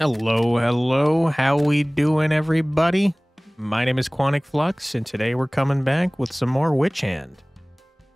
Hello, hello. How we doing, everybody? My name is Quantic Flux, and today we're coming back with some more Witch Hand.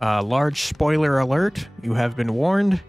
Uh, large spoiler alert: you have been warned.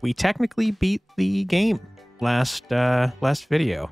We technically beat the game last uh, last video.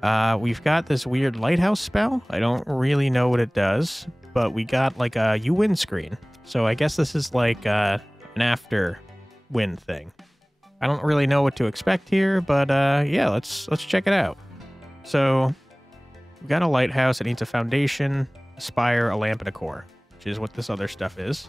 Uh, we've got this weird lighthouse spell. I don't really know what it does, but we got like a you win screen. So I guess this is like uh, an after win thing. I don't really know what to expect here, but uh, yeah, let's let's check it out. So we've got a lighthouse. It needs a foundation, a spire, a lamp, and a core, which is what this other stuff is.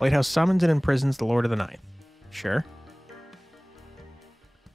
Lighthouse summons and imprisons the Lord of the Ninth. Sure.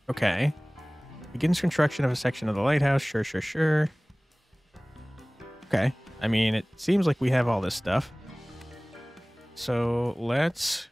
Okay. Begins construction of a section of the lighthouse. Sure, sure, sure. Okay. I mean, it seems like we have all this stuff. So let's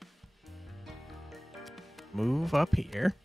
move up here.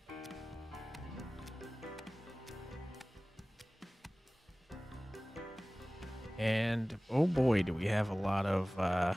And oh boy, do we have a lot of uh,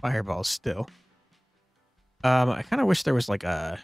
fireballs still. Um, I kind of wish there was like a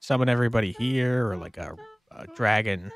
summon everybody here or like a, a dragon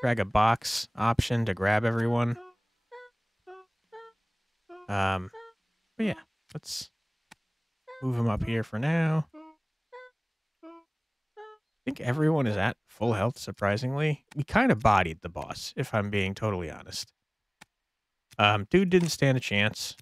drag a box option to grab everyone. Um, but yeah, let's move them up here for now. I think everyone is at full health, surprisingly. We kind of bodied the boss, if I'm being totally honest. Um, dude didn't stand a chance.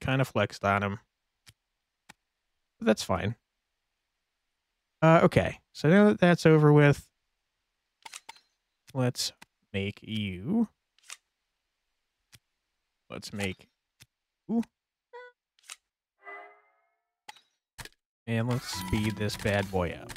Kind of flexed on him. But that's fine. Uh, okay, so now that that's over with, let's make you. Let's make And let's speed this bad boy up.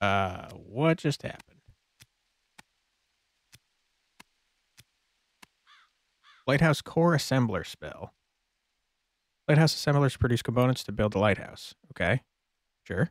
Uh, what just happened? Lighthouse Core Assembler spell. Lighthouse assemblers produce components to build the lighthouse. Okay, sure.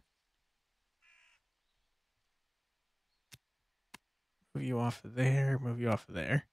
Move you off of there, move you off of there.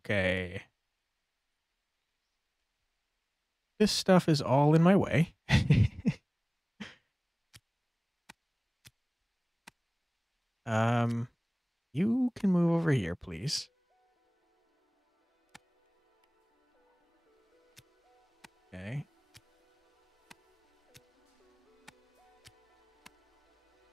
Okay. This stuff is all in my way. um, you can move over here, please. Okay.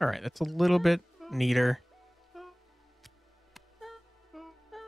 All right, that's a little bit neater.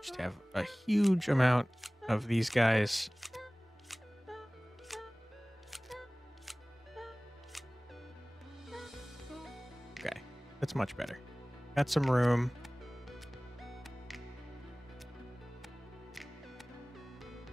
Just have a huge amount of these guys. Okay, that's much better. Got some room.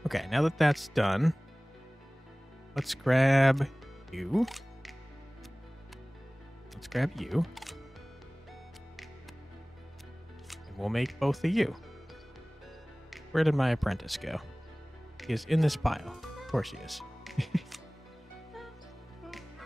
Okay, now that that's done, let's grab you. Grab you. And we'll make both of you. Where did my apprentice go? He is in this pile. Of course he is.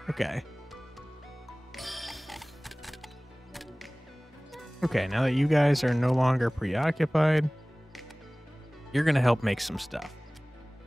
okay. Okay, now that you guys are no longer preoccupied, you're going to help make some stuff.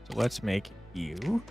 So let's make you.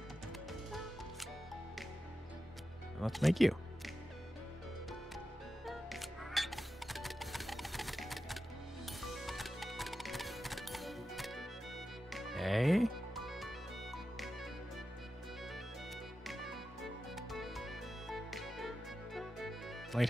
Let's make you.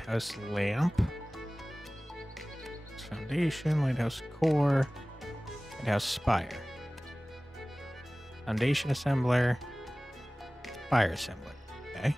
Lighthouse lamp. Foundation, lighthouse core, lighthouse spire. Foundation assembler, fire assembler. Okay.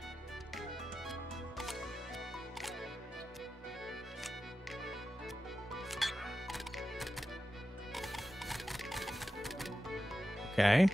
Okay.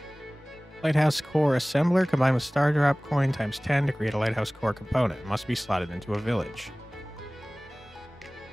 Lighthouse core assembler combined with star drop coin times 10 to create a lighthouse core component. It must be slotted into a village.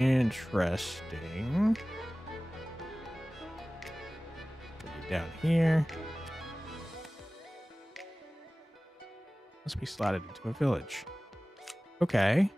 Interesting. Put you down here. Must be slotted into a village. Okay.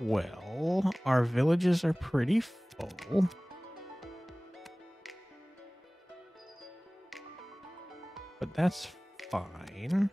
Well, our villages are pretty full. But that's fine.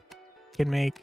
Can make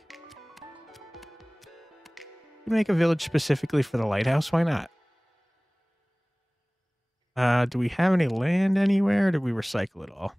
make a village specifically for the lighthouse. Why not? Uh, do we have any land anywhere? did we recycle it all?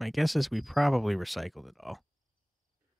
My guess is we probably recycled it all.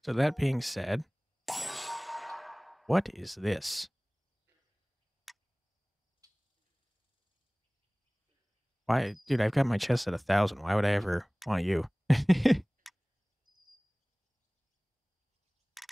So that being said, what is this? Why, dude, I've got my chest at a thousand. Why would I ever want you?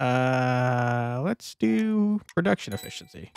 uh, let's do production efficiency.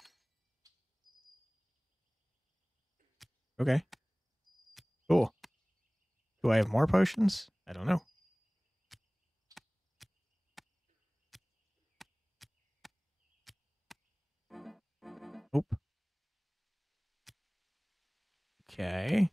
Okay. Cool. Do I have more potions? I don't know. Oop. Okay.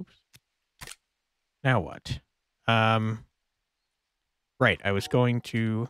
Oops. Now what? Um, right, I was going to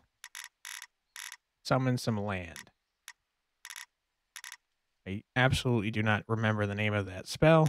summon some land. I absolutely do not remember the name of that spell.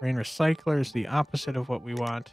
Rain Recycler is the opposite of what we want.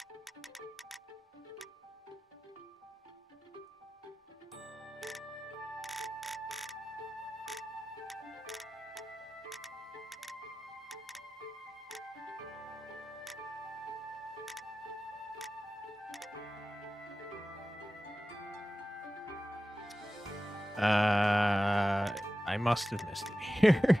Must have missed it here.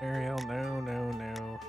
Burial, no, no, no.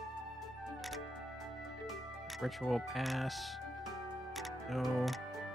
Ritual pass. No.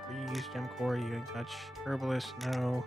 Freeze, gem core, healing touch. Herbalist, no.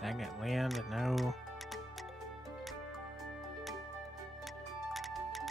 Magnet land, no.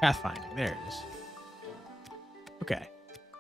Pathfinding, there it is.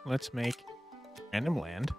Let's make random land.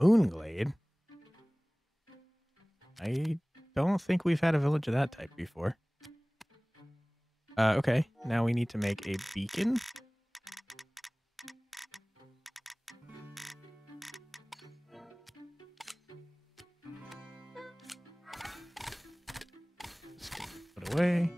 Moonglade? I don't think we've had a village of that type before. Uh, okay, now we need to make a beacon. Away.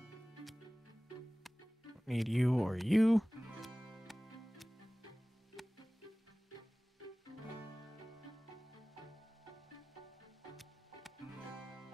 Don't need you or you.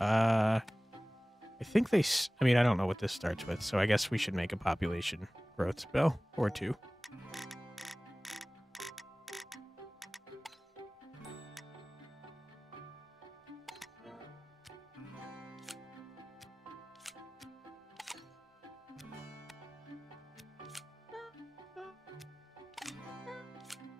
Uh, I think they. I mean, I don't know what this starts with, so I guess we should make a population growth spell or two.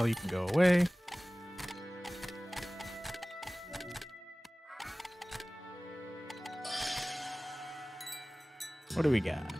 Spell, you can go away. What do we got?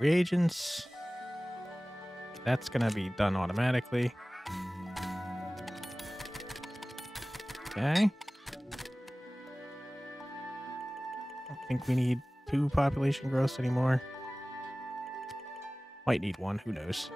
Reagents. That's going to be done automatically. Okay. I don't think we need two population growths anymore. Might need one, who knows.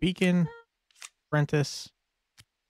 Beacon, Apprentice.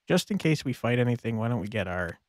Just in case we fight anything, why don't we get our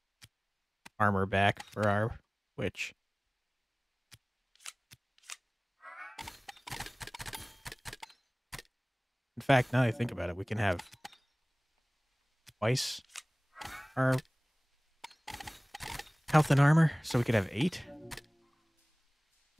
armor back for our witch? In fact, now that I think about it, we can have twice our health and armor, so we could have eight.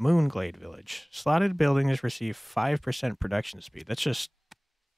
Moonglade Village. Slotted buildings receive 5% production speed. That's just,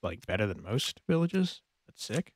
like better than most villages. That's sick.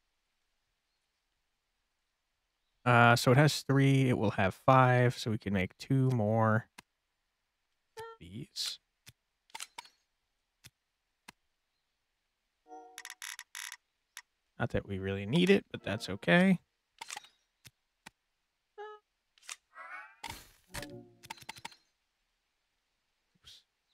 Uh, so it has three. It will have five. So we can make two more these. Not that we really need it, but that's okay.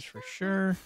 These for sure.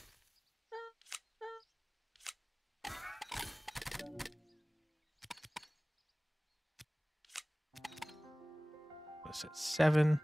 This at seven.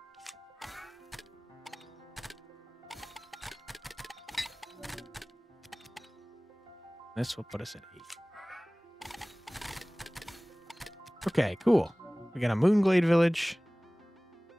This will put us at eight. Okay, cool. We got a Moonglade village.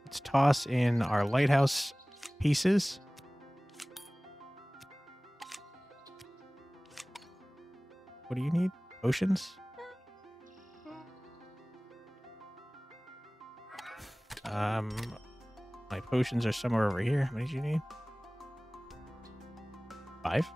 Let's toss in our lighthouse pieces. What do you need? Potions? Um, my potions are somewhere over here. How many do you need? Five?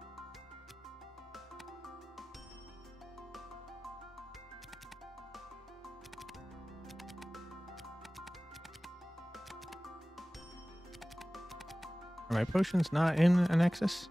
Are my potions not in a nexus?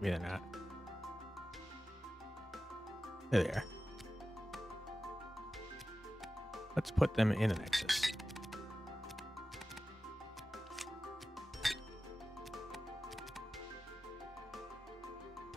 Maybe they're not. There they are. Let's put them in a nexus.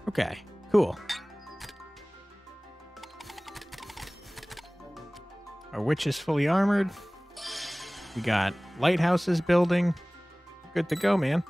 Okay, cool. Our witch is fully armored. We got lighthouses building. Good to go, man.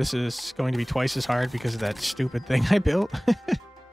This is going to be twice as hard because of that stupid thing I built.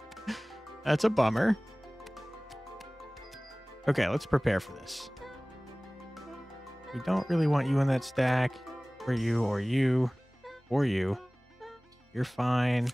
That's a bummer. Okay, let's prepare for this. We don't really want you in that stack, or you, or you, or you. You're fine.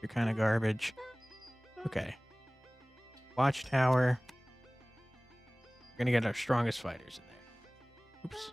You're kind of garbage. Okay. Watchtower. We're gonna get our strongest fighters in there. Oops.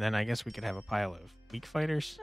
And then I guess we could have a pile of weak fighters.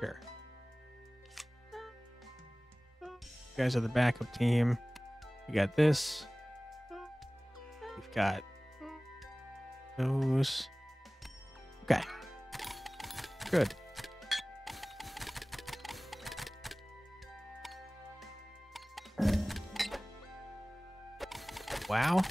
You guys are the backup team. We got this. We've got those. Okay. Good. Wow.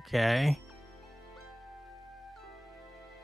Okay.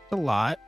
It's a lot.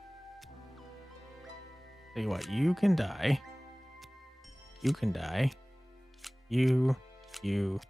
Tell you what, you can die. You can die. You, you.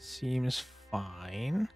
Seems fine.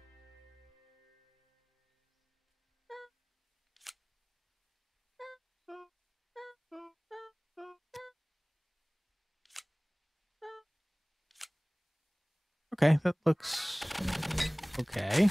Okay, that looks okay.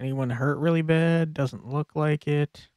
Anyone hurt really bad? Doesn't look like it.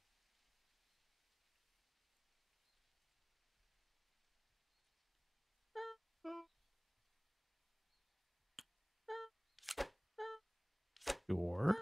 Sure.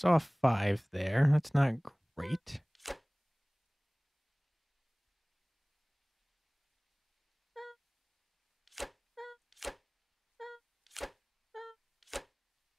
Saw five there. That's not great.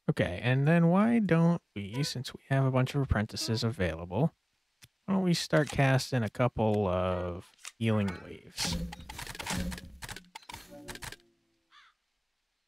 Okay, and then why don't we, since we have a bunch of apprentices available, why don't we start casting a couple of healing waves?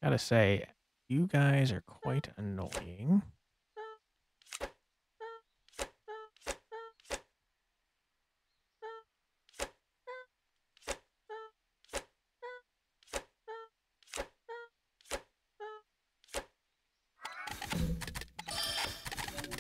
Gotta say, you guys are quite annoying.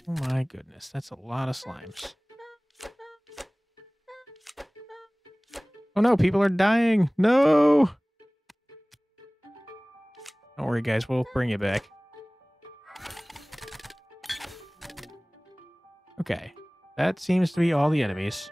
Oh my goodness, that's a lot of slimes. Oh no, people are dying. No! Don't worry, guys. We'll bring you back. Okay. That seems to be all the enemies.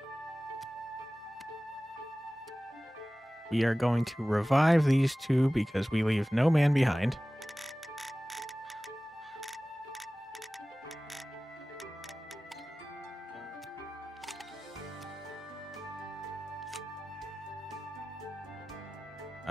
We are going to revive these two because we leave no man behind.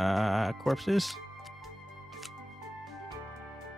Uh, corpses.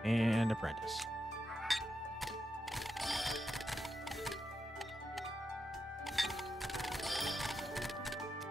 And apprentice.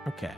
Okay.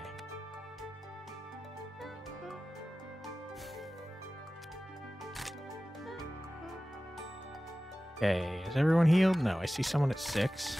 Okay, is everyone healed? No, I see someone at six.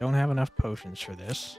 Don't have enough potions for this.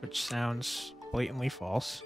Which sounds blatantly false.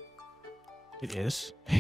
It is.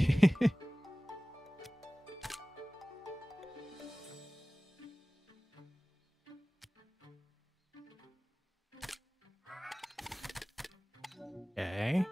okay.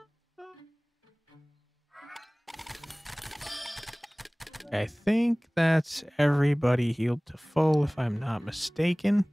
I think that's everybody healed to full, if I'm not mistaken.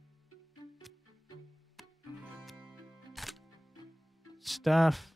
Stuff.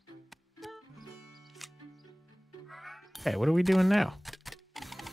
Okay, what are we doing now?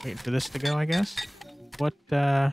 Waiting for this to go, I guess? What, uh...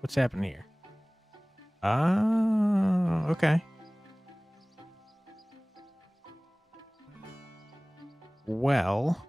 What's happening here? Ah, okay. Well...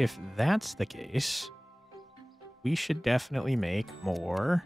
If that's the case, we should definitely make more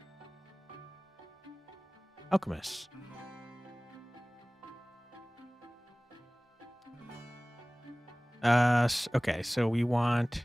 alchemists. Uh, okay, so we want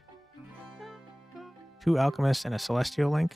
two alchemists and a celestial link.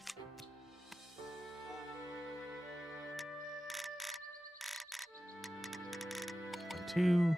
Two.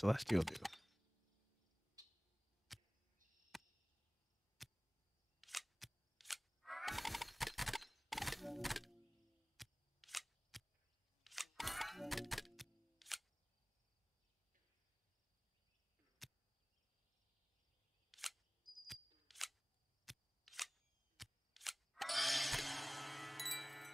Celestial do.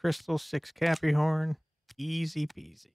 Crystals, six cappy horn. Easy peasy.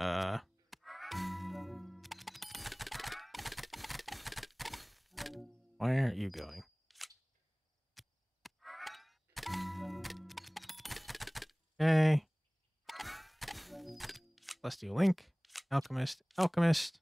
Uh. Why aren't you going? Okay. Celestial Link. Alchemist. Alchemist.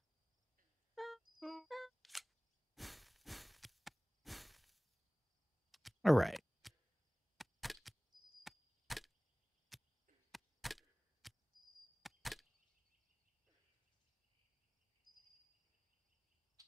All right.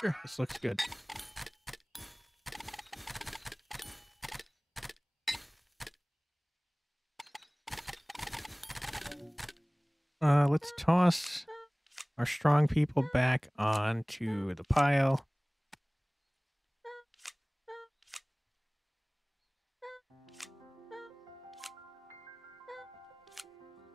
Sure, this looks good. Uh, let's toss our strong people back onto the pile.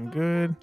Looking good.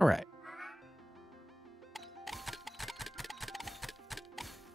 All right.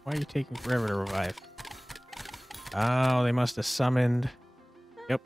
Why are you taking forever to revive? Oh, they must have summoned. Yep.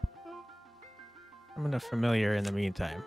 Summoned a familiar in the meantime.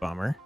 Bummer.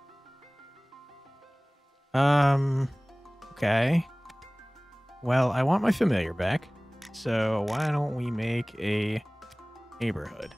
Um, okay. Well, I want my familiar back. So why don't we make a neighborhood?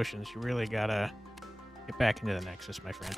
Potions. You really gotta get back into the Nexus, my friend.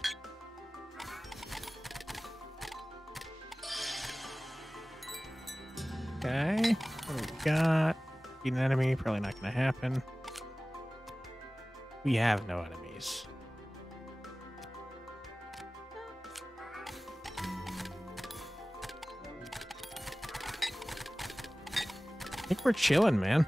Okay. What do we got? Beat an enemy. Probably not gonna happen. We have no enemies. I think we're chilling, man.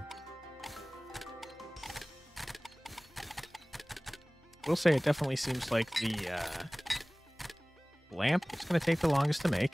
Will say it definitely seems like the uh, lamp is going to take the longest to make.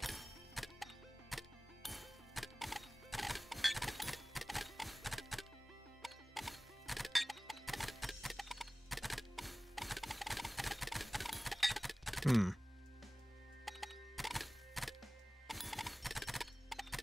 Hmm.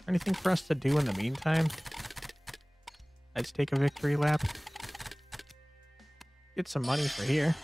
Anything for us to do in the meantime? Let's take a victory lap. Get some money for here.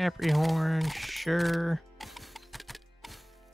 Capri horn, sure.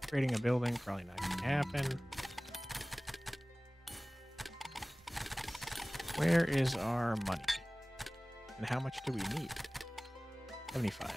Creating a building, probably not gonna happen. Where is our money? And how much do we need? 75.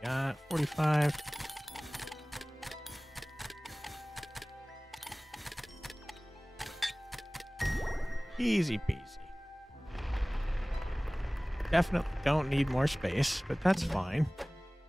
We got 45. Easy peasy. Definitely don't need more space, but that's fine.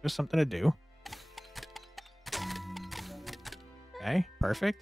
There's something to do. Okay, perfect.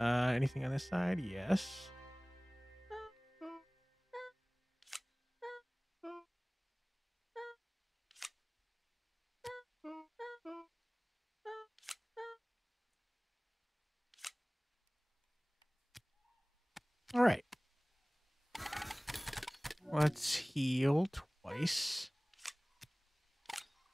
Uh, anything on this side? Yes.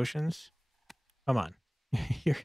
Good potions. Come on. you're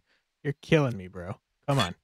you're killing me, bro. Come on.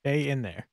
Stay in there.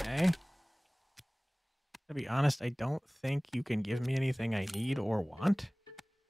Okay. To be honest, I don't think you can give me anything I need or want.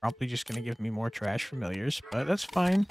Probably just going to give me more trash familiars, but that's fine.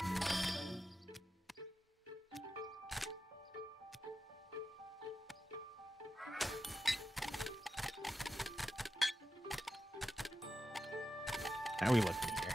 How we looking here?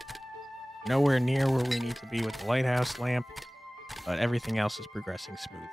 Nowhere near where we need to be with the lighthouse lamp, but everything else is progressing smoothly.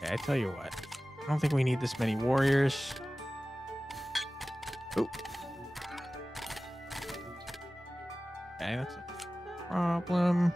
Okay, I tell you what. I don't think we need this many warriors. Oh. Okay, that's a problem.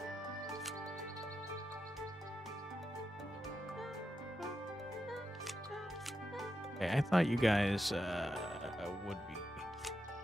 Okay, I thought you guys uh, would be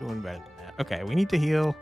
doing better than that. Okay, we need to heal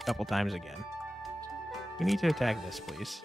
a couple times again. We need to attack this, please.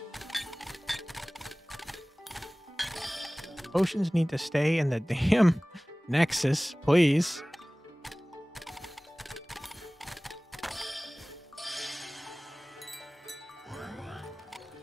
potions need to stay in the damn Nexus, please.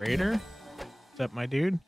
Raider? What's up, my dude?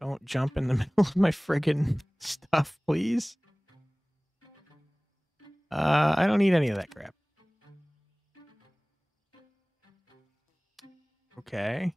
Don't jump in the middle of my friggin' stuff, please. Uh, I don't need any of that crap. Okay.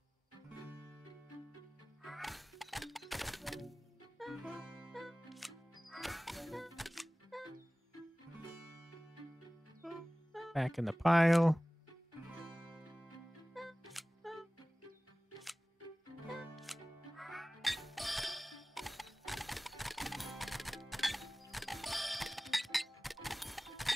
Back in the pile.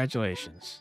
Congratulations.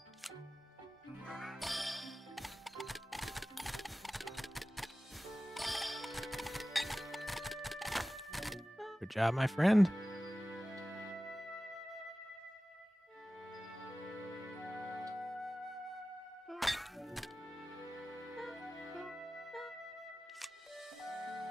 Good job, my friend.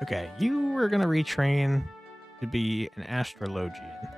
Okay, you were going to retrain to be an astrologian.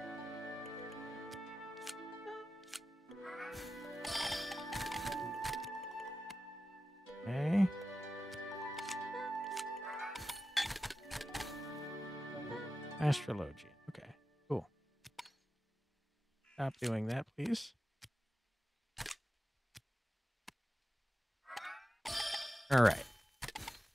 Astrologian. Okay, cool. Stop doing that, please. All right.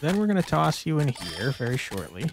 Then we're going to toss you in here very shortly.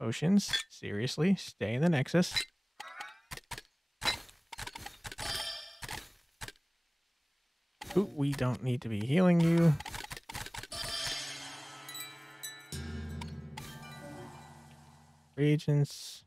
Potions, seriously, stay in the Nexus. Ooh, we don't need to be healing you. Reagents.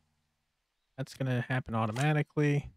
That's going to happen automatically.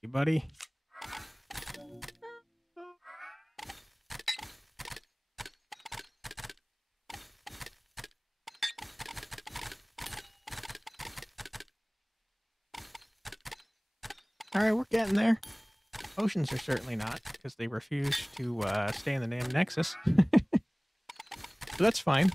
You buddy. All right, we're getting there. Potions are certainly not, because they refuse to uh, stay in the damn Nexus. that's fine.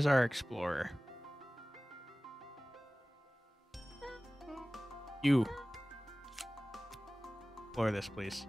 Where's our explorer? You. Explore this, please.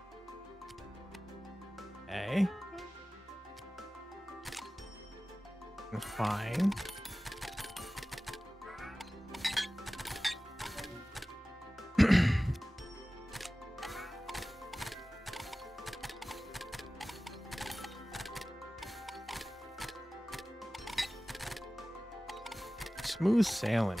Smooth sailing.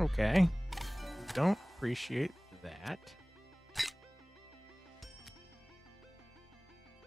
Okay. Don't appreciate that.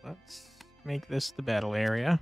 Let's make this the battle area.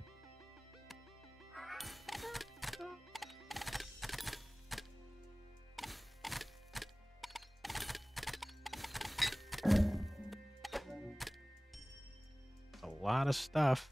Stuff.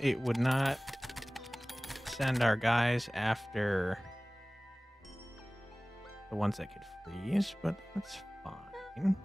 It would not send our guys after the ones that could freeze, but that's fine.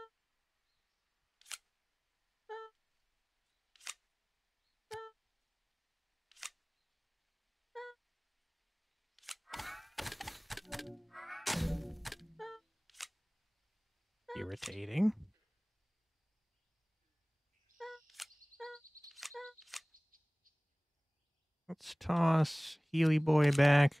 Healy Boy back.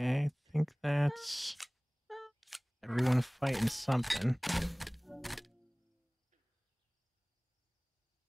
Okay, I think that's everyone fighting something.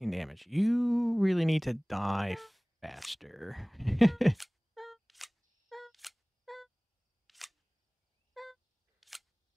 Damage. You really need to die faster.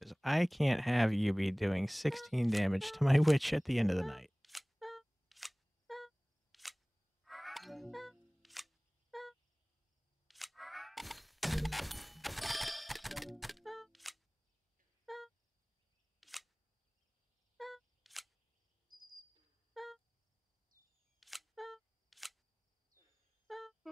Because I can't have you be doing 16 damage to my witch at the end of the night.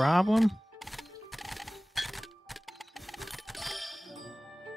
Problem.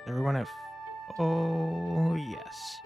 Everyone at... Oh, yes.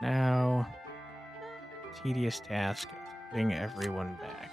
Now, tedious task of everyone back.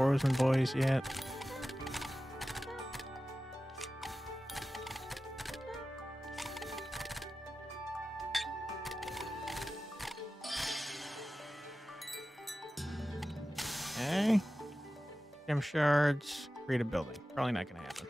Frozen boys yet. Okay. Gem shards. Create a building. Probably not going to happen.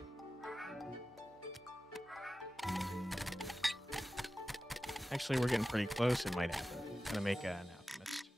Actually, we're getting pretty close. It might happen. I'm going to make an alchemist.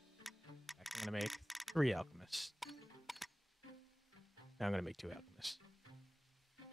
I'm going to make three alchemists.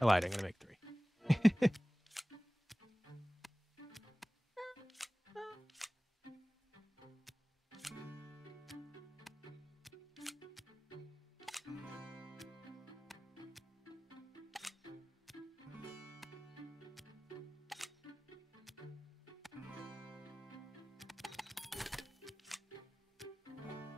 I lied. I'm going to make three.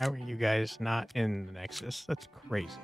How are you guys not in the Nexus? That's crazy.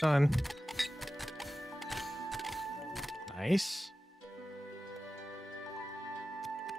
Done. Nice.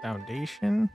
Foundation.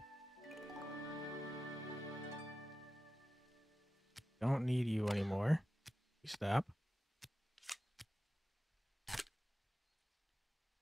Don't need you anymore. Stop.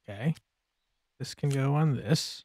Okay. This can go on this.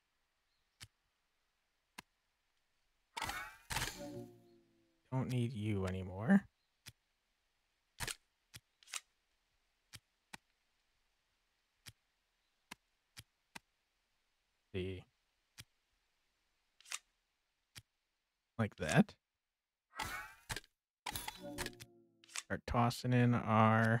In our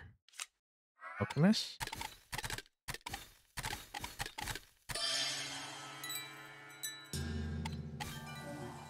alchemist.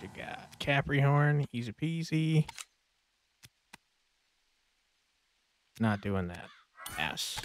You got Capricorn, easy peasy. Not doing that. Yes.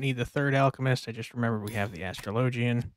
Don't need the third alchemist. I just remember we have the astrologian.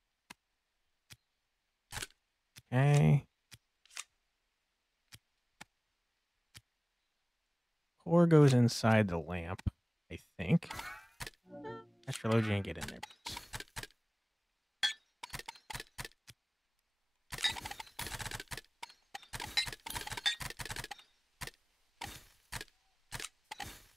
Okay. Core goes inside the lamp, I think. Astrologian, get in there.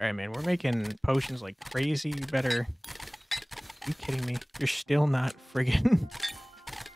Please. All right, man, we're making potions like crazy. You better. you kidding me? You're still not friggin'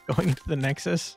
going into the Nexus?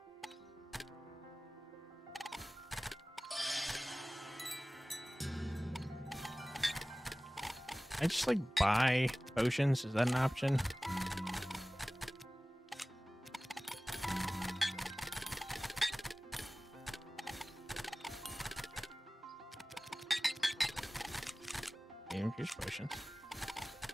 I just like buy potions. Is that an option?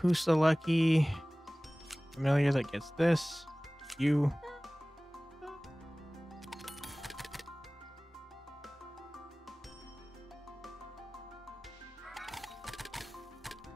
Who's the lucky familiar that gets this? You.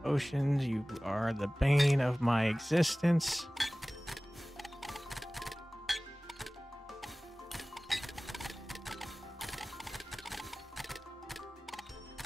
Oceans, you are the bane of my existence.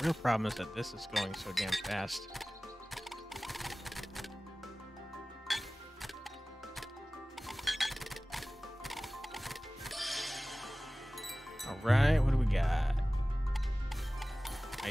Real problem is that this is going so damn fast.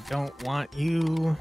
Don't want you.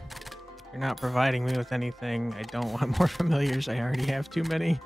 You're not providing me with anything. I don't want more familiars. I already have too many.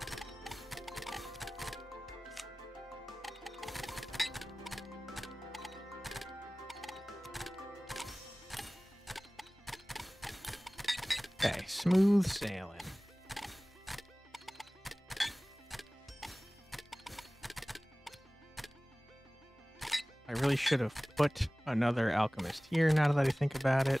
Put another alchemist here now that I think about it.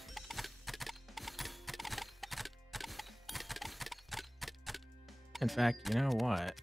In fact, you know what?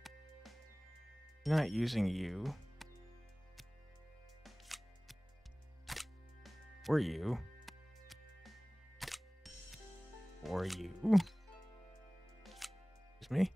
I'm not using you. Or you. Or you. Excuse me.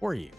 Or you.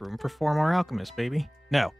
Room for four more alchemists, baby. No.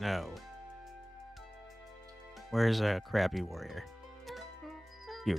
No. Where's a crappy warrior? You.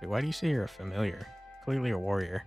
Wait, why do you say you're a familiar? Clearly a warrior.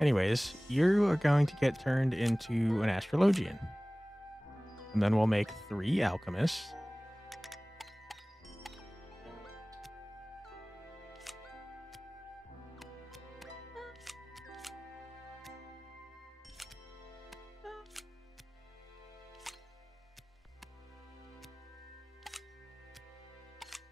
Anyways, you are going to get turned into an astrologian. And then we'll make three alchemists.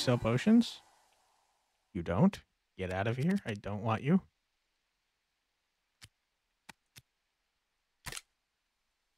Sell potions. You don't. Get out of here. I don't want you.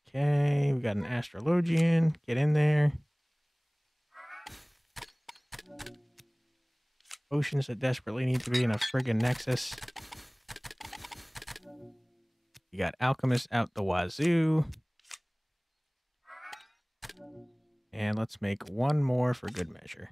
Okay, we got an astrologian. Get in there. Potions that desperately need to be in a friggin' nexus. You got alchemist out the wazoo. And let's make one more for good measure.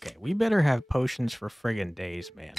Okay, we better have potions for friggin' days, man.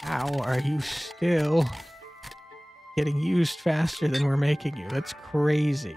How are you still getting used faster than we're making you? That's crazy.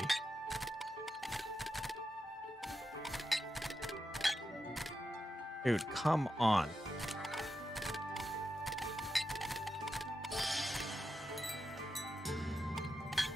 Dude, come on.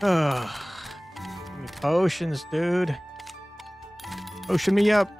Ugh. Potions, dude. Potion me up.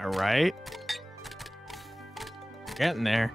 All right. Getting there.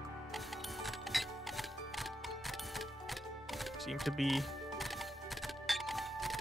Seem to be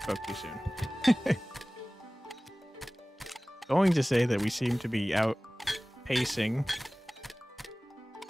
spoke too soon. Going to say that we seem to be out pacing,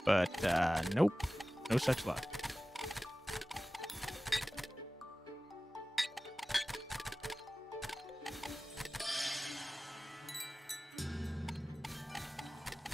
but uh, nope, no such luck.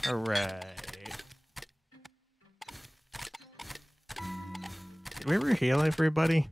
All right. Did we ever heal everybody?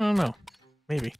I don't know. Maybe.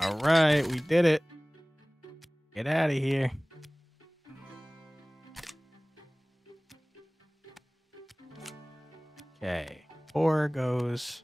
All right, we did it. Get out of here. Okay. Four goes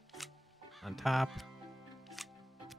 on top.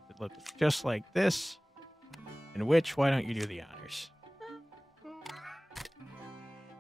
It looks just like this. In which, why don't you do the honors?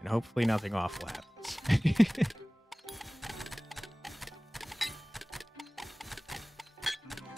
And hopefully nothing awful happens.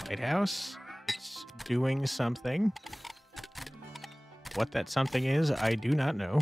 Lighthouse. It's doing something. What that something is, I do not know.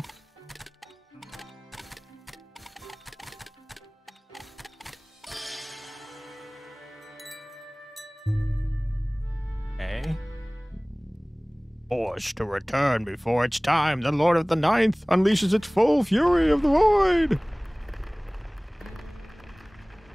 To return before its time, the Lord of the Ninth unleashes its full fury of the void.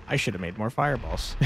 I should have made more fireballs.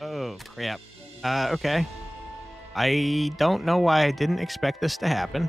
oh, crap. Uh, okay. I don't know why I didn't expect this to happen.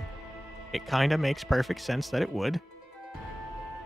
It kind of makes perfect sense that it would.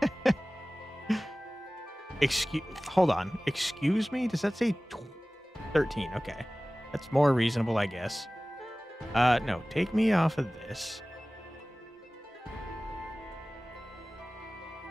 Excuse, hold on. Excuse me? Does that say 13? Okay. That's more reasonable, I guess. Uh, no, take me off of this.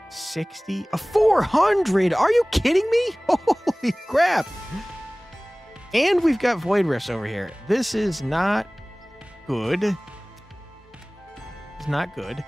60, a 400. Are you kidding me? Holy crap. And we've got Void Rifts over here. This is not good. It's not good.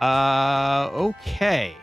Uh, okay.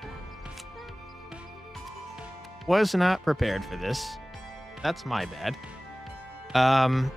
Was not prepared for this. That's my bad. Um,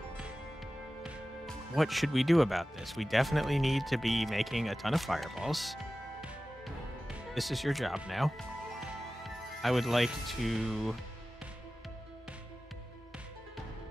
what should we do about this? We definitely need to be making a ton of fireballs. This is your job now. I would like to.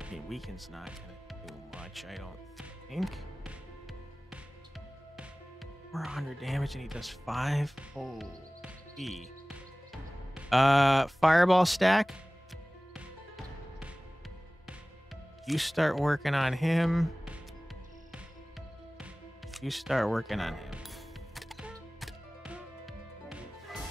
I mean, Weaken's not gonna do much, I don't think. 400 damage and he does five. Holy. Uh, fireball stack. You start working on him. You start working on him.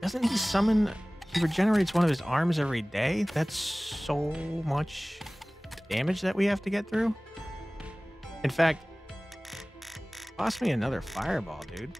Doesn't he summon... He regenerates one of his arms every day? That's so much damage that we have to get through. In fact, toss me another fireball, dude.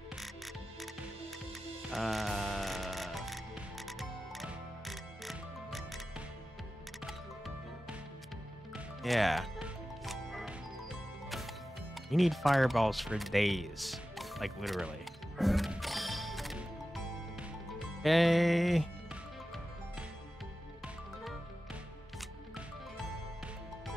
Uh... Yeah. We need fireballs for days. Like, literally. Okay.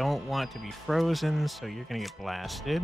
Don't want to be frozen, so you're gonna get blasted.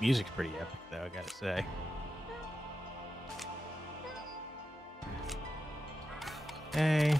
Music's pretty epic, though, I gotta say. Okay.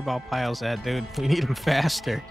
Fireball piles at, dude? We need them faster.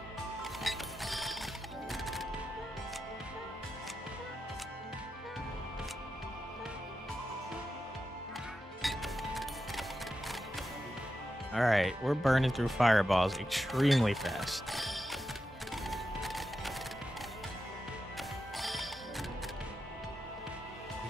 Alright, we're burning through fireballs extremely fast.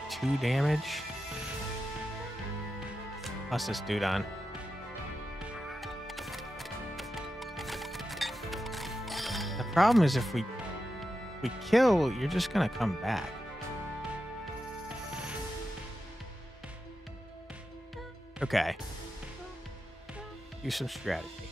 Two damage. Plus this dude on. Problem is if we we kill, you're just gonna come back. Okay. Use some strategy.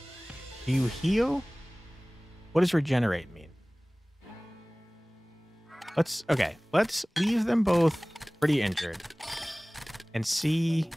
Do you heal? What does regenerate mean? Let's okay, let's leave them both pretty injured. And see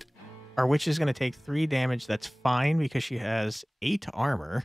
our witch is gonna take three damage. That's fine because she has eight armor.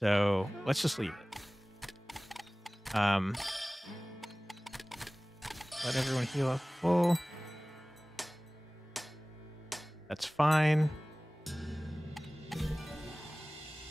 So let's just leave it. Um, let everyone heal up full. That's fine.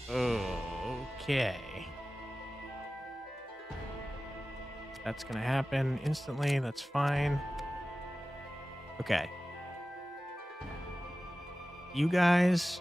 Okay. That's gonna happen instantly. That's fine. Okay. You guys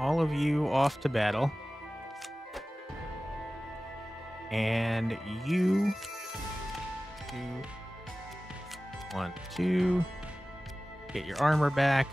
all of you off to battle. And you two, one, two, get your armor back.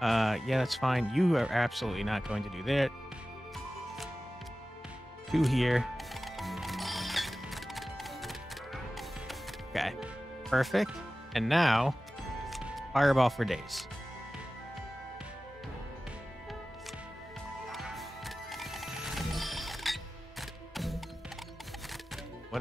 Uh, yeah, that's fine. You are absolutely not going to do that. Two here. Okay, perfect. And now, fireball for days.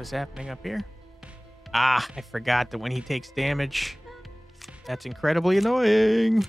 What is happening up here? Ah, I forgot that when he takes damage, that's incredibly annoying.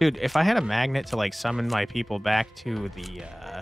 Dude, if I had a magnet to like summon my people back to the uh,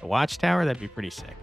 the watchtower, that'd be pretty sick.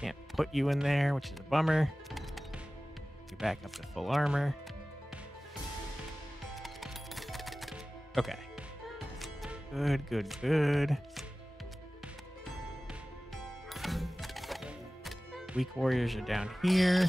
Can't put you in there, which is a bummer. You back up to full armor. Okay. Good, good, good. Weak warriors are down here.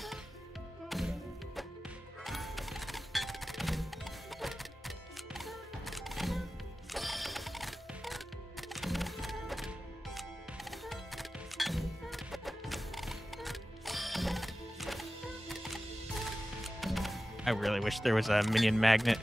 I really wish there was a minion magnet.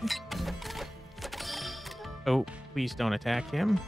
Oh, please don't attack him.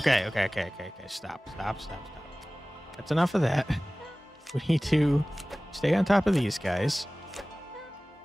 Okay, okay, okay, okay, okay. Stop, stop, stop, stop. That's enough of that. We need to stay on top of these guys.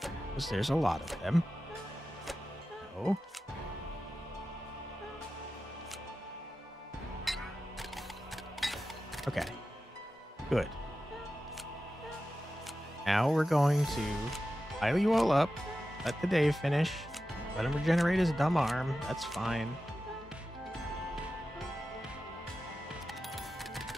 Because there's a lot of them. No. Okay. Good. Now we're going to pile you all up. Let the day finish. Let him regenerate his dumb arm. That's fine.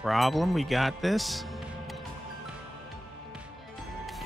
Problem. We got this.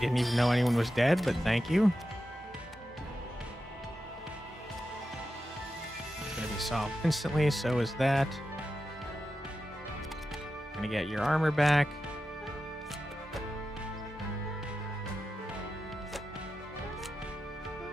Didn't even know anyone was dead, but thank you. It's gonna be solved instantly, so is that. Gonna get your armor back.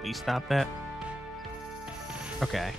Please stop that. Okay.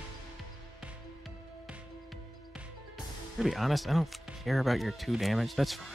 To be honest, I don't care about your two damage. That's fine.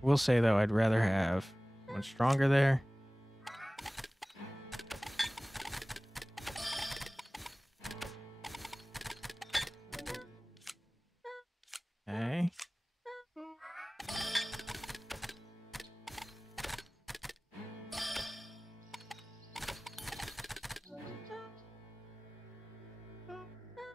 We'll say though, I'd rather have one stronger there.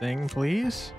Thing, please.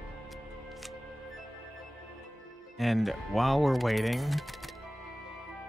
And while we're waiting,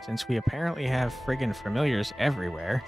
since we apparently have friggin' familiars everywhere,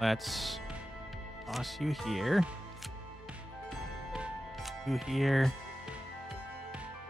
let's toss you here. You here.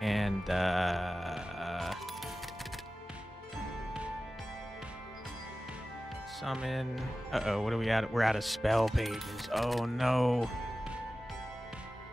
And, uh... Summon... Uh-oh, what are we at? We're out of spell pages. Oh, no.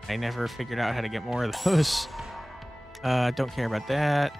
I never figured out how to get more of those. Uh, don't care about that.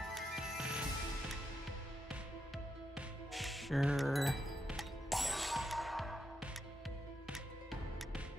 Sure.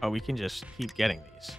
Oh, we can just keep getting these.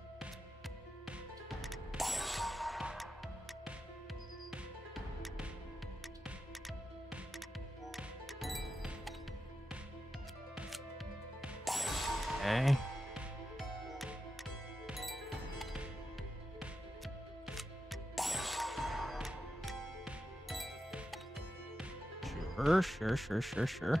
Sure, sure, sure, sure.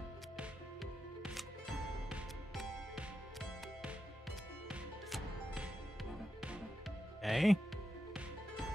Okay.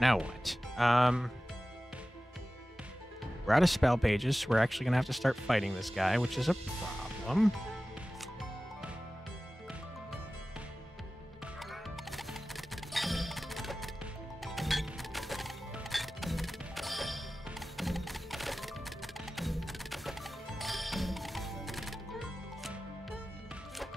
Now what? Um, we're out of spell pages. We're actually gonna have to start fighting this guy, which is a problem.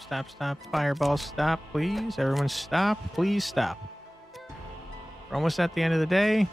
Stop, stop, stop. Fireball, stop, please. Everyone stop. Please stop. We're almost at the end of the day.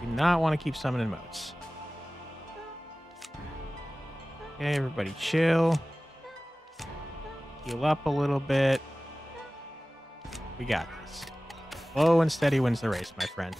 Do not want to keep summoning motes. Okay, everybody chill. Heal up a little bit. We got this. Slow and steady wins the race, my friend.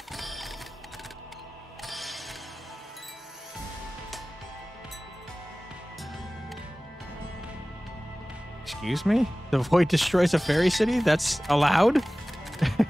Excuse me? The void destroys a fairy city? That's allowed?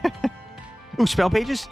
Ooh, spell pages?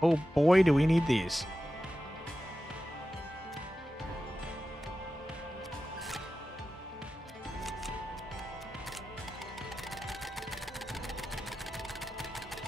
Oh boy, do we need these.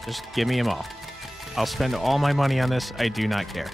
Just give me them all. I'll spend all my money on this. I do not care.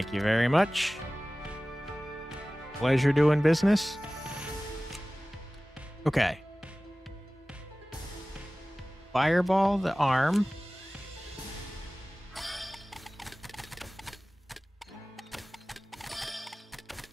Thank you very much. Pleasure doing business. Okay. Fireball the arm.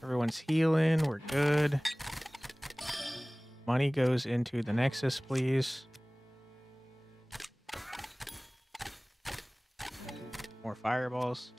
Everyone's healing. We're good. Money goes into the Nexus, please. More fireballs.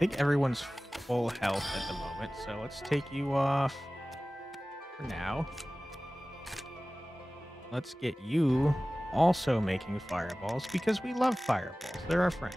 Think everyone's full health at the moment, so let's take you off for now. Let's get you also making fireballs because we love fireballs. They're our friend.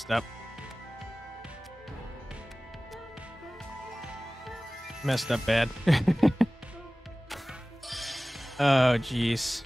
Messed up. Messed up bad. oh, jeez.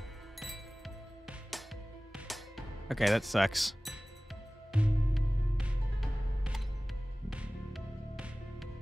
Okay, that sucks.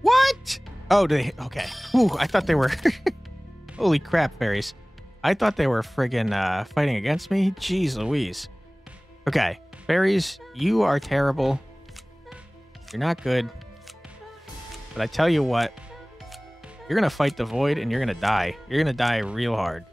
What? Oh, they okay. Ooh, I thought they were Holy crap, fairies. I thought they were friggin' uh, fighting against me. Jeez Louise. Okay, fairies, you are terrible. You're not good. But I tell you what, you're gonna fight the void and you're gonna die. You're gonna die real hard.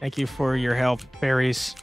Thank you for your help, fairies.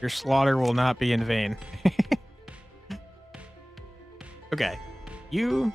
Your slaughter will not be in vain. okay. You.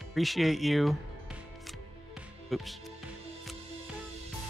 Appreciate you. Oops.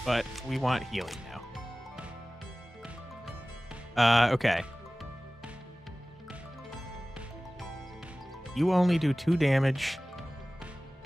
But we want healing now. Uh, okay. You only do two damage.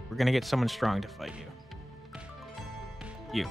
We're gonna get someone strong to fight you. You.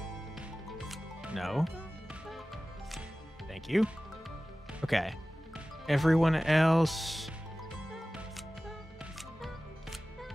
No. Thank you. Okay. Everyone else.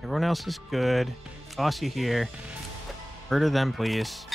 Everyone else is good. Toss you here. Murder them, please.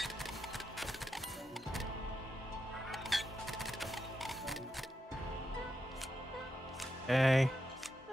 Okay.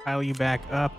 Pile you back up.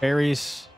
Fairies.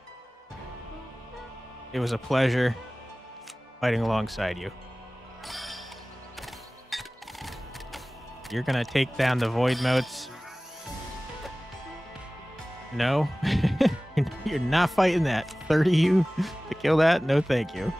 It was a pleasure fighting alongside you. You're gonna take down the void motes. No. You're not fighting that. 30 you to kill that? No, thank you.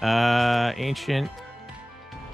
Uh, Ancient.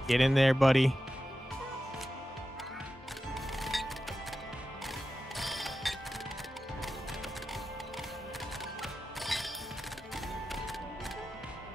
Get in there, buddy.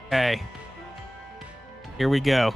Okay. Here we go.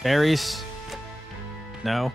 Fairies. No.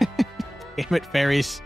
Damn it, fairies.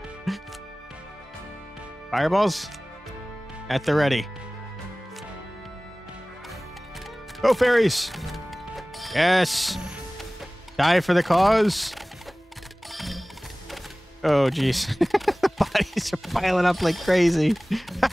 Fireballs? At the ready. Go, fairies! Yes! Die for the cause! Oh, jeez. the bodies are piling up like crazy.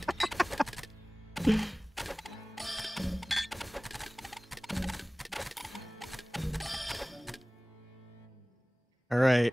All right.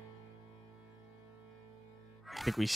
I think we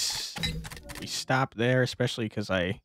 stop there, especially because I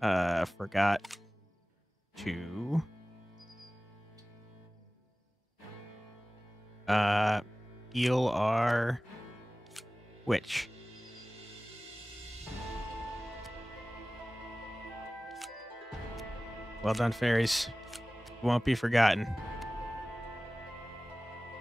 uh forgot to uh heal our witch. Well done, fairies. You won't be forgotten.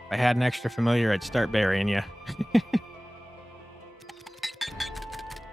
If I had an extra familiar, I'd start burying you.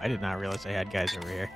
I did not realize I had guys over here.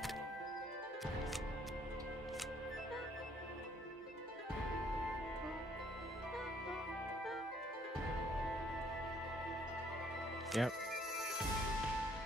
Yep.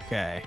Okay.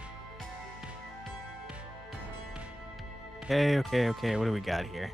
Okay, okay, okay. What do we got here?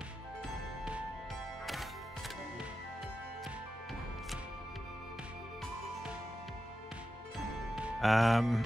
Um,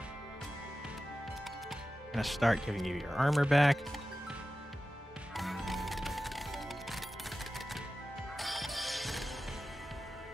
gonna start giving you your armor back.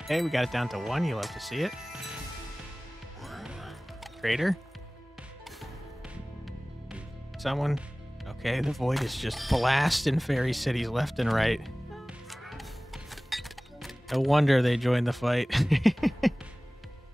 Okay, we got it down to one. You love to see it. Trader. Someone. Okay, the void is just blasting fairy cities left and right. No wonder they joined the fight.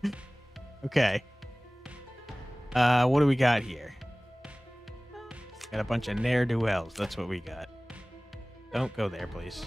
okay. Uh, what do we got here? Got a bunch of ne'er-do-wells. That's what we got. Don't go there, please.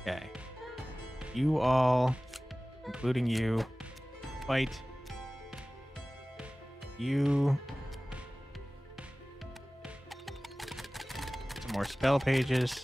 Okay. You all, including you, fight. You. Some more spell pages.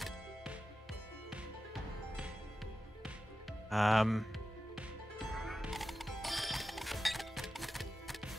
Um.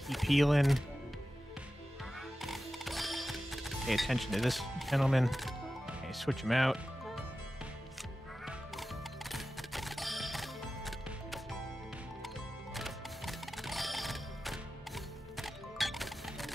Keep healing. Pay attention to this gentleman. Okay, switch him out.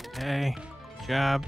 Okay, good job.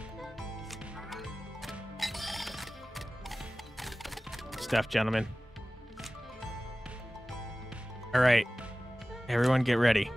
Stuff, gentlemen. All right, everyone get ready.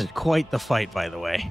Is quite the fight, by the way.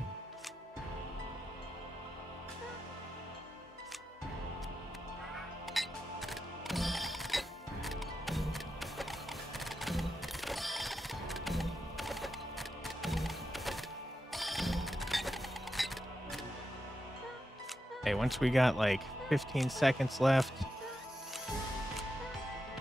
Okay, once we got like 15 seconds left,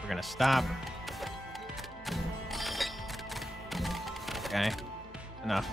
we're gonna stop. Okay, enough.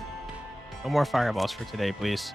No more fireballs for today, please.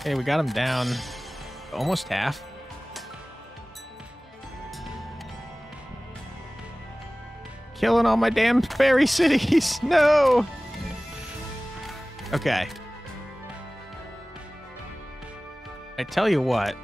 Okay, we got him down almost half. Killing all my damn fairy cities. No. Okay. I tell you what.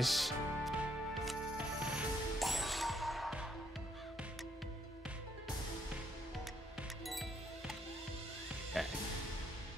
These. Okay.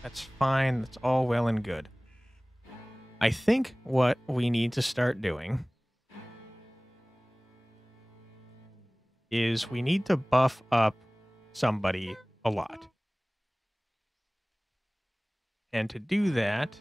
That's fine. That's all well and good. I think what we need to start doing is we need to buff up somebody a lot. And to do that,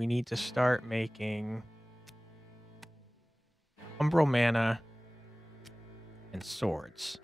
we need to start making umbral mana and swords.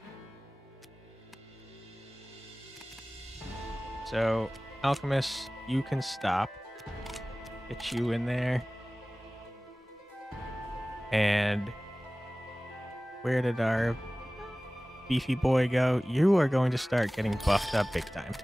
So, Alchemist, you can stop. Get you in there. And where did our beefy boy go? You are going to start getting buffed up big time.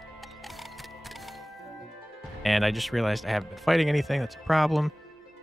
And I just realized I haven't been fighting anything. That's a problem.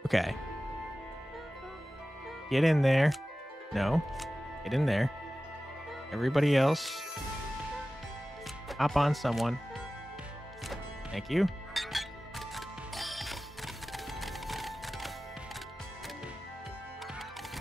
Okay. Get in there. No. Get in there. Everybody else. Hop on someone. Thank you.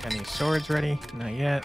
Got any swords ready? Not yet.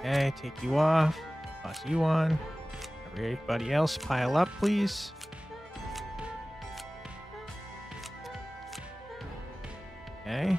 Okay, take you off. Toss you on. Everybody else pile up, please. Okay.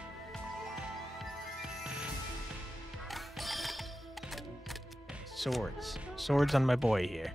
Swords. Swords on my boy here.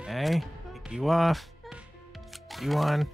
Okay, you off. You on.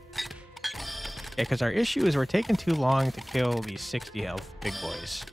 Yeah, because our issue is we're taking too long to kill these 60 health big boys.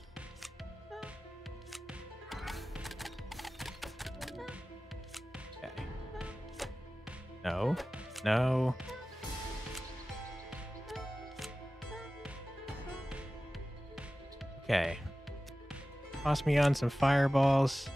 Toss me on some fireballs.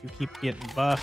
You keep getting buff.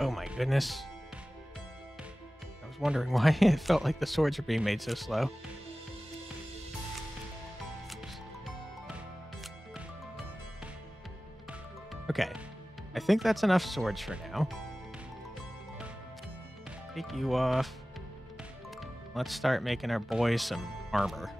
Oh my goodness. I was wondering why it felt like the swords were being made so slow. Okay. I think that's enough swords for now. You off. Let's start making our boys some armor.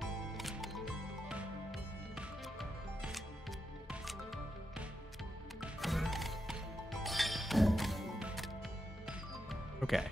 Okay.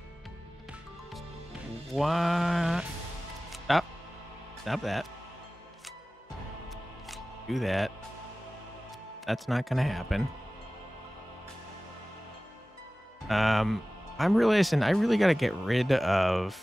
What? Stop. Stop that. Do that. That's not to happen. Um, I'm realizing I really got to get rid of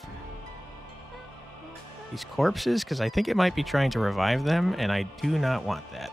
these corpses because I think it might be trying to revive them, and I do not want that.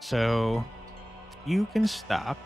So you can stop.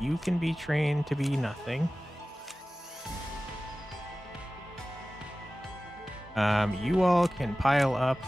You can be trained to be nothing. Um, you all can pile up.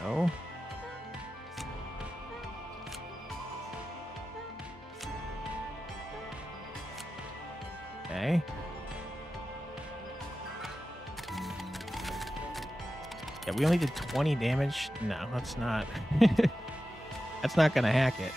No. Okay. Yeah, we only did 20 damage. No, that's not. that's not gonna hack it.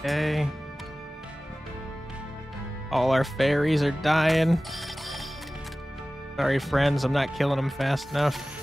Okay. All our fairies are dying. Sorry, friends, I'm not killing them fast enough.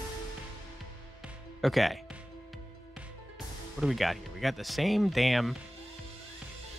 Okay. What do we got here? We got the same damn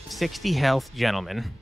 60 health gentleman.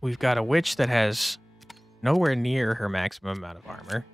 We've got a witch that has nowhere near her maximum amount of armor.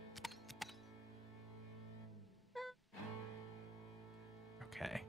Okay.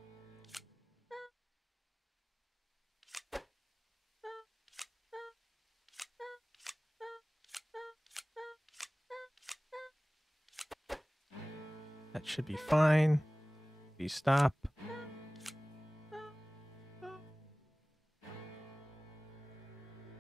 That should be fine. Stop.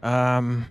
Um,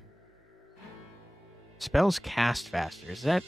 spells cast faster. Is that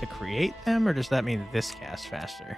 to create them, or does that mean this cast faster?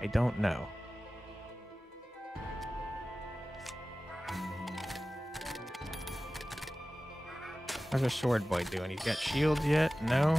I don't know. How's our sword boy doing? He's got shields yet? No.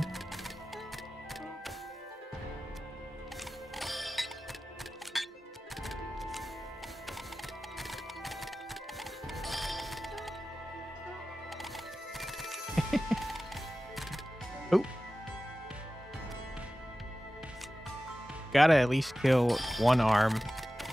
Gotta at least kill one arm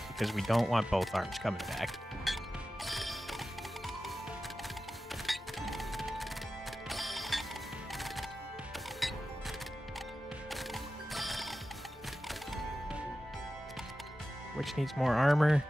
because we don't want both arms coming back. Which needs more armor.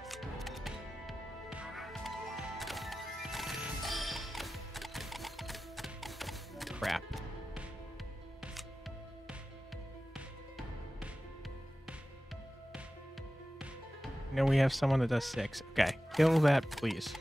Have someone that does six. Okay, kill that, please.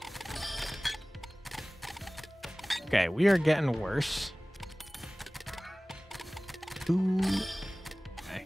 Okay, we are getting worse. Ooh. Okay.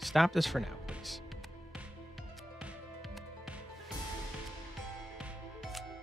Stop this for now, please.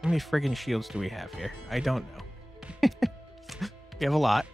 How many friggin' shields do we have here? I don't know. we have a lot.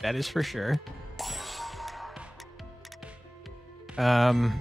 That is for sure. Um.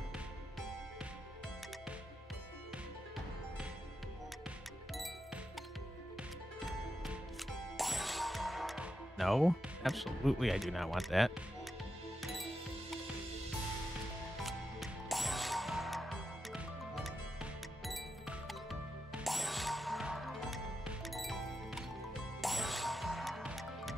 No, absolutely I do not want that.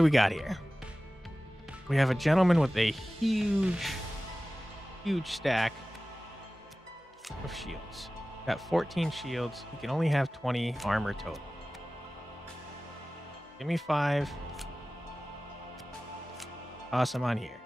Do we got here? We have a gentleman with a huge, huge stack of shields. Got 14 shields. He can only have 20 armor total. Give me five. Awesome on here.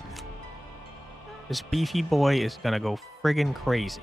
This beefy boy is gonna go friggin' crazy.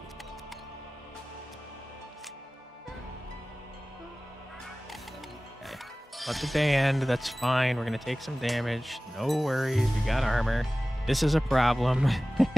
End. That's fine. We're gonna take some damage. No worries. We got armor. This is a problem.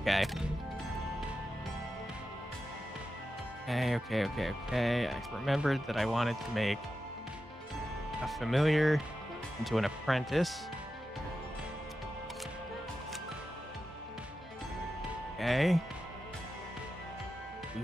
okay. Okay, okay, okay, okay. I remembered that I wanted to make a familiar into an apprentice. Okay.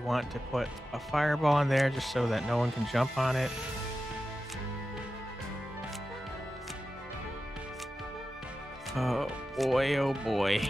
Want to put a fireball in there just so that no one can jump on it. Oh boy, oh boy.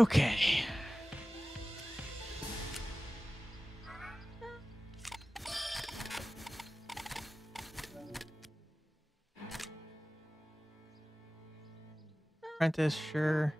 Okay. Apprentice, sure.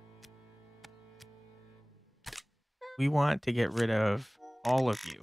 We want to get rid of all of you.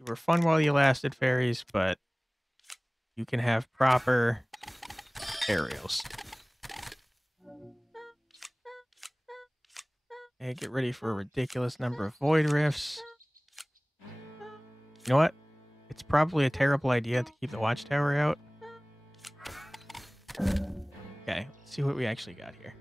You were fun while you lasted, fairies, but you can have proper aerials. Okay, get ready for a ridiculous number of void rifts. You know what? It's probably a terrible idea to keep the watchtower out. See what we actually got here.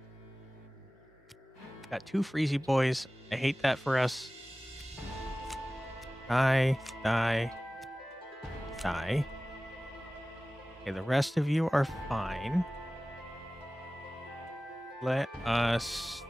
Got two freezy boys. I hate that for us. Die, die, die. Okay, the rest of you are fine. Let us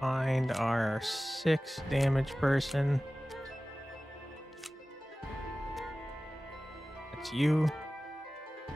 find our six damage person. That's you.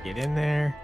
Get in there.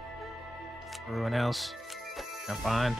Everyone else, jump on.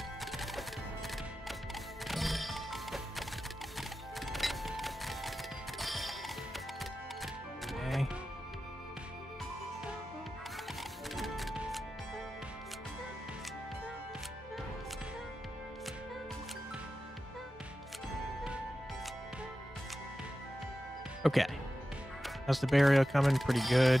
Burial coming? Pretty good.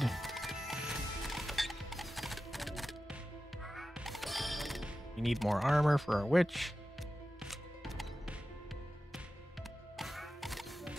We need more armor for our witch.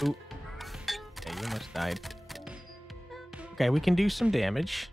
Ooh. You almost died. Okay, we can do some damage.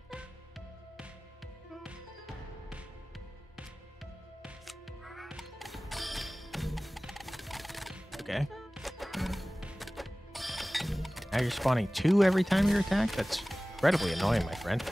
Spawning two every time you're attacked? That's incredibly annoying, my friend.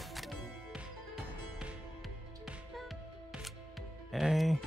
Okay.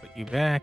Put you back.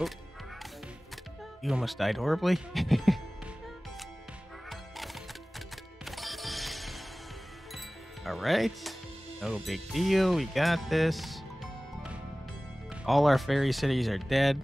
Oh. You almost died horribly. All right. No big deal. We got this. All our fairy cities are dead.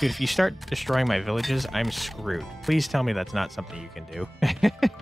Dude, if you start destroying my villages, I'm screwed. Please tell me that's not something you can do. that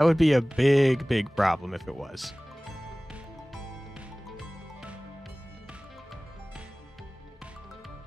would be a big, big problem if it was.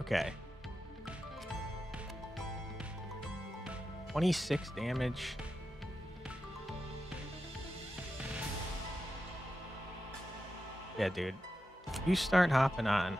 Okay. 26 damage. Yeah, dude. You start hopping on.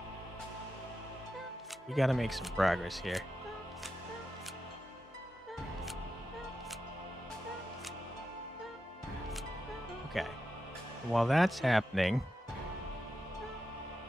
We gotta make some progress here. Okay. While that's happening,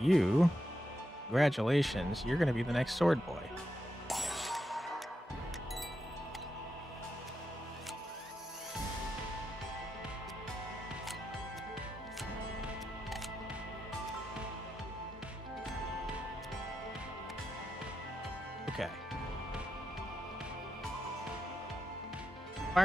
you, congratulations, you're gonna be the next sword boy.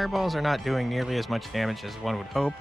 Fireballs are not doing nearly as much damage as one would hope.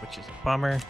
Which is a bummer.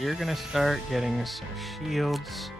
You're gonna start getting some shields.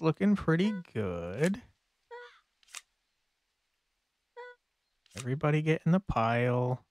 Looking pretty good. Everybody get in the pile.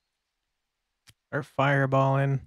Start fireballing.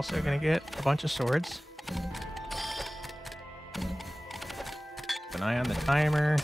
Also to get a bunch of swords. Keep an eye on the timer.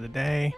For the day.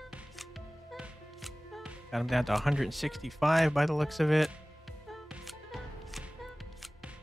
Got them down to 165 by the looks of it.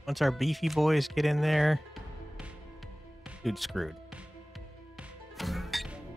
Once our beefy boys get in there, dude's screwed.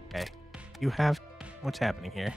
Okay. You have... What's happening here?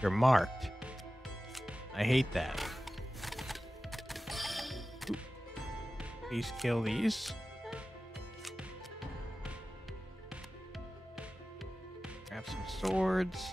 You're marked. I hate that. Please kill these. Swords.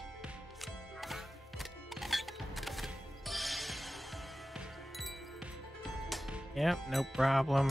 Yep, no problem.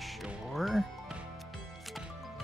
Sure.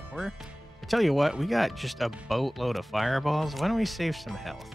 Sure. I tell you what, we got just a boatload of fireballs. Why don't we save some health?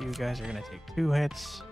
You guys are gonna take two hits.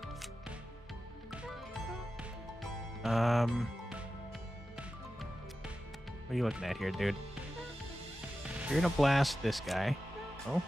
Um, what are you looking at here, dude? You're gonna blast this guy. Oh,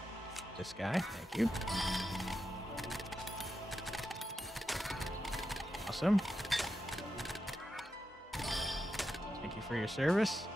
this guy. Thank you. Awesome. Thank you for your service.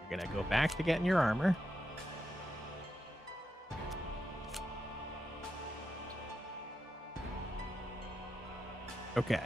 You're gonna go back to getting your armor. Okay.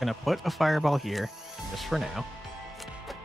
Gonna put a fireball here, just for now.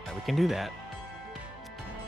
Now we can do that.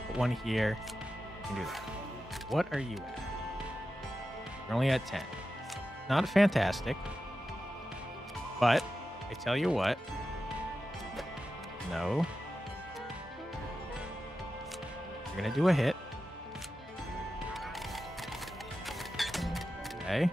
Put one here. We can do that. What are you at? You're only at 10. Not fantastic. But, I tell you what. No. You're gonna do a hit. Okay.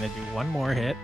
Gonna do one more hit.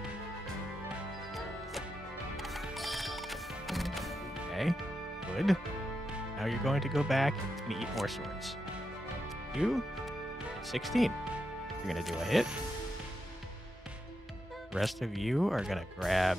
Okay, good. Now you're going to go back and eat more swords. You, at 16. You're gonna do a hit. The rest of you are gonna grab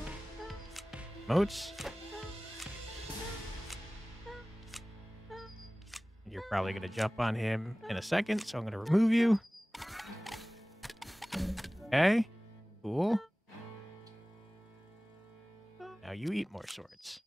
motes. You're probably gonna jump on him in a second, so I'm gonna remove you. Okay. Cool. Now you eat more swords.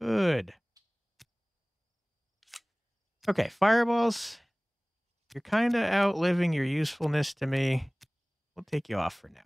Good. Okay, fireballs. You're kind of outliving your usefulness to me. We'll take you off for now.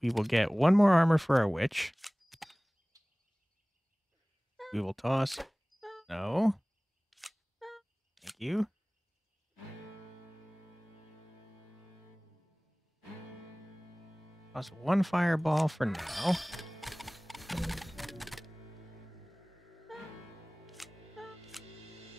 We will get one more armor for our witch. We will toss. No. Thank you. Toss one fireball for now.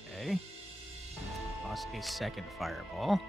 Okay. Toss a second fireball.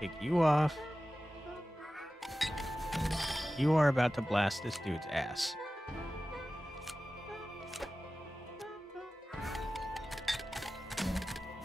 Take you off. You are about to blast this dude's ass.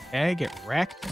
Okay, get wrecked.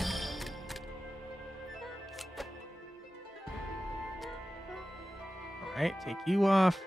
Alright, take you off.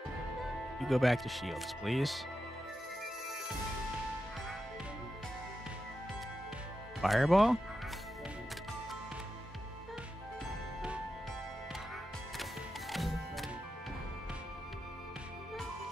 You go back to shields, please. Fireball.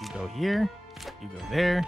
You go here. You go there.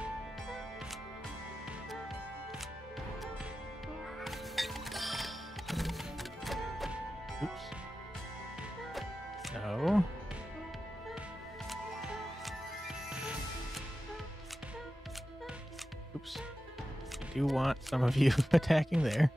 Some of you attacking there.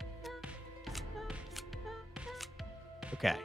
Okay.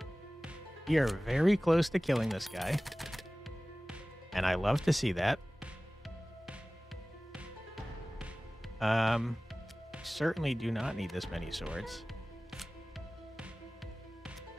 We are very close to killing this guy. And I love to see that. Um, certainly do not need this many swords.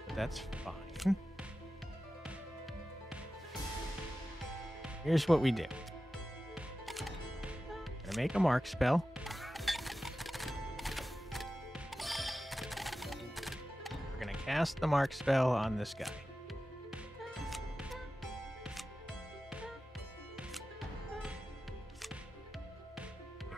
But that's fine. Here's what we do. Gonna make a mark spell. Cast the mark spell on this guy.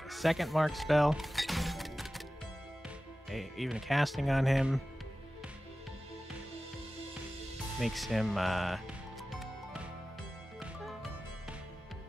A second mark spell. Okay, even casting on him makes him uh Are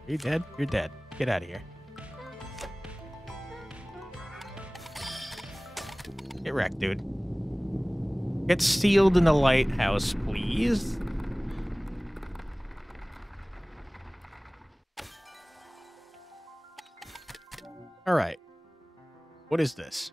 you dead? You're dead. Get out of here. Get wrecked, dude. Get sealed in the lighthouse, please. All right. What is this?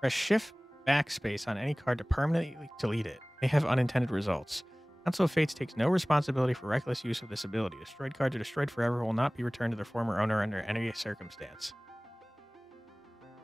Press shift backspace on any card to permanently delete it. May have unintended results. Council of Fates takes no responsibility for reckless use of this ability. Destroyed cards are destroyed forever will not be returned to their former owner under any circumstance.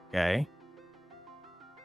Okay.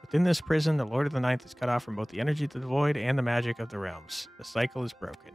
Within this prison, the Lord of the Ninth is cut off from both the energy of the void and the magic of the realms. The cycle is broken.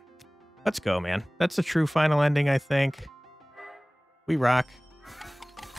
Let's go, man. That's the true final ending, I think. We rock.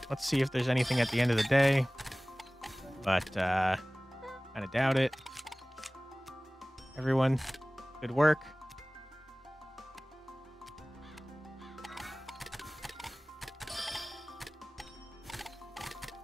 Let's see if there's anything at the end of the day. But, uh, kind of doubt it. Everyone, good work.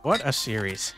What a series.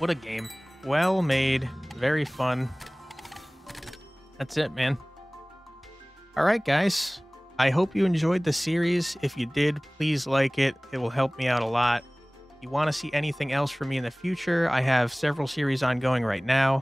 What a game. Well made. Very fun. That's it, man. All right, guys. I hope you enjoyed the series. If you did, please like it. It will help me out a lot. If you want to see anything else from me in the future, I have several series ongoing right now.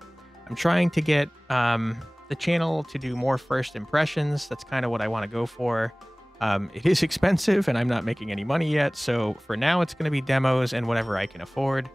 I'm trying to get um, the channel to do more first impressions. That's kind of what I want to go for. Um, it is expensive and I'm not making any money yet. So for now, it's going to be demos and whatever I can afford.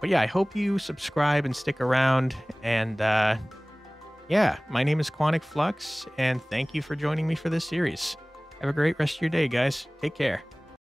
But yeah, I hope you subscribe and stick around. And uh, yeah, my name is Quantic Flux, and thank you for joining me for this series. Have a great rest of your day, guys. Take care.